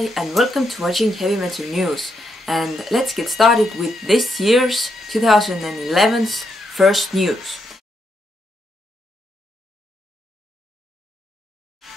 Hi and welcome to watching Heavy Metal News. And let's get started with this year's 2011's first news.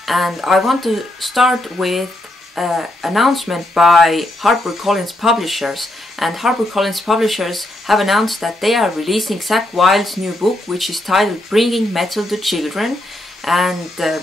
And I want to start with an announcement by HarperCollins Publishers. And HarperCollins Publishers have announced that they are releasing Zakk Wylde's new book which is titled Bringing Metal to Children. And uh,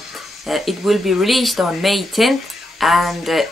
uh, it will be released on May 10th and uh,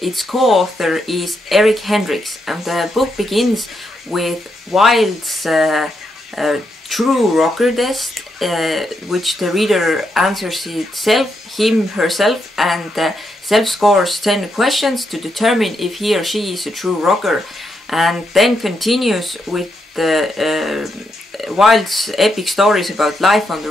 its co-author is Eric Hendrikx and the book begins with Wylde's uh, uh, true rocker test uh, which the reader answers itself, him, herself and uh, self scores 10 questions to determine if he or she is a true rocker and then continues with the uh, Wylde's epic stories about life on the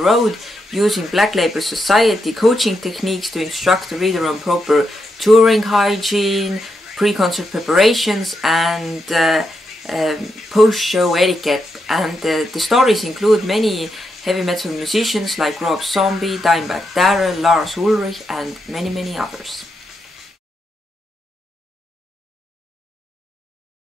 road using Black Label Society coaching techniques to instruct the reader on proper touring hygiene, pre-concert preparations and uh, um, post-show etiquette. And uh, the stories include many heavy metal musicians like Rob Zombie, Dimebag Darrell, Lars Ulrich and many many others.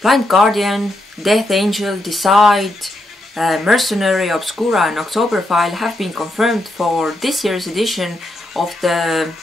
Blind Guardian, Death Angel, Deicide, uh, Mercenary, Obscura and October File have been confirmed for this year's edition of the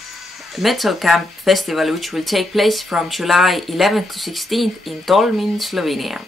Metal Camp Festival which will take place from July 11th to 16th in Tolmin, Slovenia.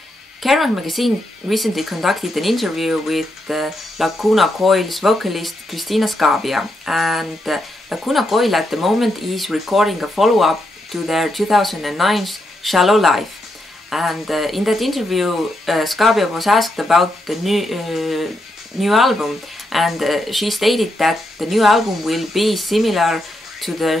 Kerrang magazine recently conducted an interview with uh, Lacuna Coil's vocalist Cristina Scabbia and uh, Lacuna Coil at the moment is recording a follow-up to their 2009's Shallow Life and uh, in that interview uh, Scabbia was asked about the new, uh, new album and uh, she stated that the new album will be similar to the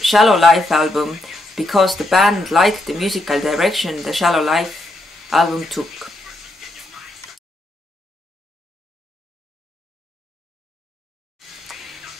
Shallow Life album because the band liked the musical direction the Shallow Life album took.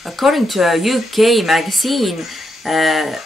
According to a UK magazine, uh,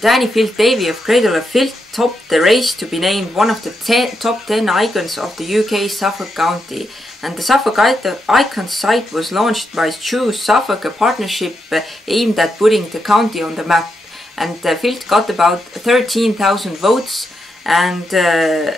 Dani Filth Davey of Cradle of Filth topped the race to be named one of the ten, top 10 icons of the UK Suffolk County. And the Suffolk Icon site was launched by Choose Suffolk, a partnership uh, aimed at putting the county on the map. And Filth got about 13,000 votes, and uh,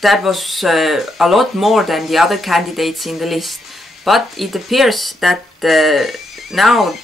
that was uh, a lot more than the other candidates in the list. But it appears that uh, now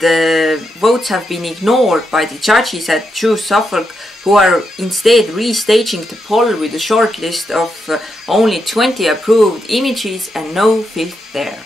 the votes have been ignored by the judges at Choose Suffolk who are instead restaging the poll with a short list of uh, only 20 approved images and no filth there.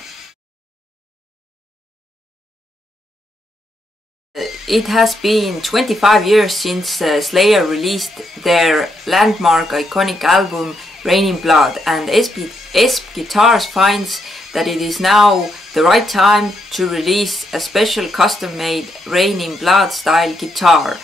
It has been 25 years since uh, Slayer released their landmark iconic album Reign in Blood and Esp, Esp Guitars finds that it is now the right time to release a special custom made Reign in Blood style guitar.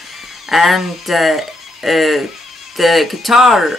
And uh, uh, the guitar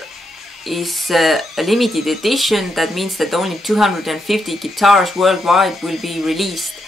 is uh, a limited edition. That means that only 250 guitars worldwide will be released.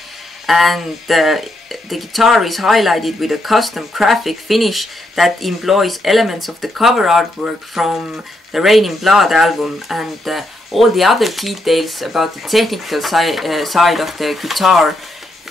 And uh, the guitar is highlighted with a custom graphic finish that employs elements of the cover artwork from the Reign in Blood album. And uh, all the other details about the technical si uh, side of the guitar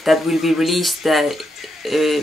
that will be released uh, uh,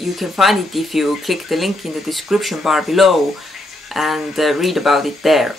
you can find it if you click the link in the description bar below and uh, read about it there.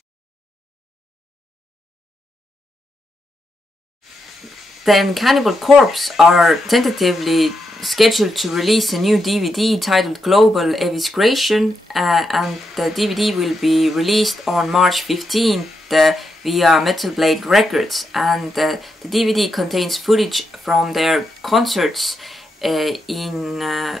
Then Cannibal Corpse are tentatively scheduled to release a new DVD titled Global Evisceration uh, and the DVD will be released on March 15th uh, via Metal Blade Records and uh, the DVD contains footage from their concerts uh, in uh,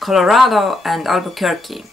Colorado and Albuquerque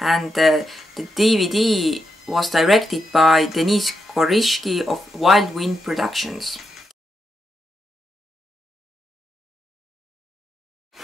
and the DVD was directed by Denise Korycki of Wild Wind Productions.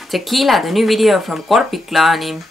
Tequila, the new video from Korpiklaani,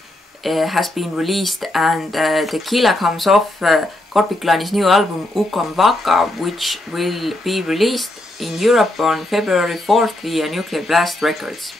uh, has been released and uh, Tequila comes off uh, Korpiklaani's new album Ukon Wacka, which will be released in Europe on February 4th via Nuclear Blast Records.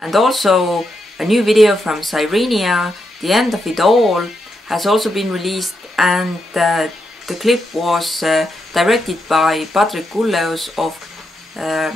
And also a new video from Sirenia, The End of It All, has also been released and uh, the clip was uh, directed by Patric Ullaeus of uh,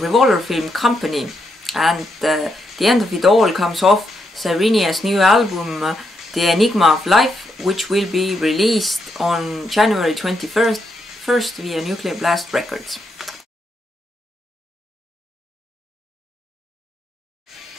Revolver Film Company and uh, the end of it all comes off Sirenia's new album The Enigma of Life which will be released on January 21st first via Nuclear Blast Records.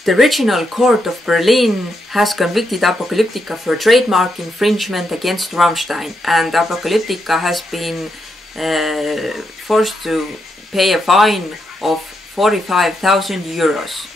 The original court of Berlin has convicted Apocalyptica for trademark infringement against Rammstein and Apocalyptica has been uh, forced to pay a fine of 45,000 euros.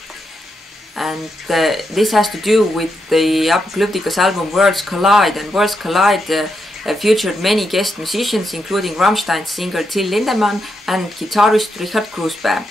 And uh, this has to do with the Apocalyptica's album Worlds Collide and Worlds Collide uh, featured many guest musicians including Rammstein singer Till Lindemann and guitarist Richard Kruspe.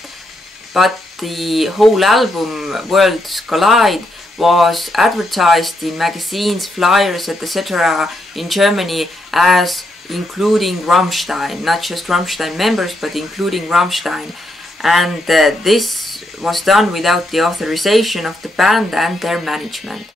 But the whole album Worlds Collide was advertised in magazines, flyers, etc. in Germany as including Rammstein, not just Rammstein members, but including Rammstein. And uh, this was done without the authorization of the band and their management.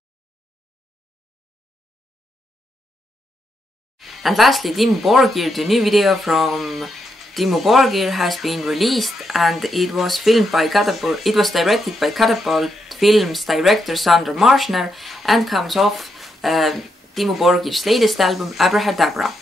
And lastly, Dimmu Borgir, the new video from Dimmu Borgir has been released and it was filmed by Catapult, it was directed by Catapult Films director Sandra Marschner and comes off uh, Dimmu Borgir's latest album Abrahadabra.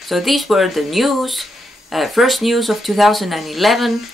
So these were the news, uh, first news of 2011.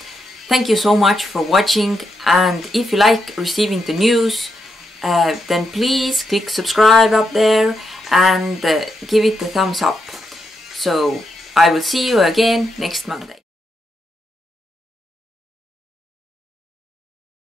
Thank you so much for watching and if you like receiving the news uh, then please click subscribe up there and uh, give it the thumbs up. So I will see you again next Monday.